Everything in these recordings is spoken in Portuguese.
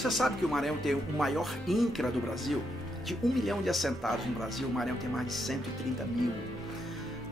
Você sabe que o Maranhão tem o maior INCRA do Brasil? De um milhão de assentados no Brasil, o Maranhão tem mais de 130 mil.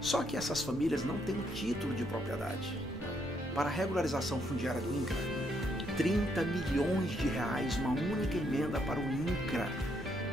Só que essas famílias não têm o título de propriedade. Para a regularização fundiária do INCRA, 30 milhões de reais, uma única emenda para o INCRA,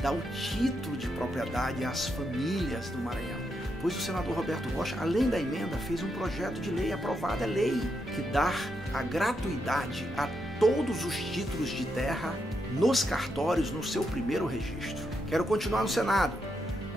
dá o título de propriedade às famílias do Maranhão. Pois o senador Roberto Rocha, além da emenda, fez um projeto de lei aprovado, é lei, que dá a gratuidade a todos os títulos de terra nos cartórios no seu primeiro registro. Quero continuar no Senado,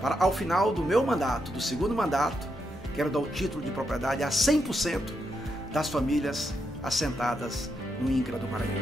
para ao final do meu mandato, do segundo mandato, quero dar o título de propriedade a 100% das famílias assentadas no INCRA do Maranhão.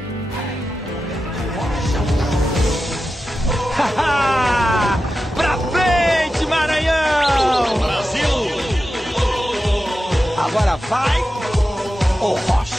pra frente, Maranhão! Brasil! Agora vai o Rocha!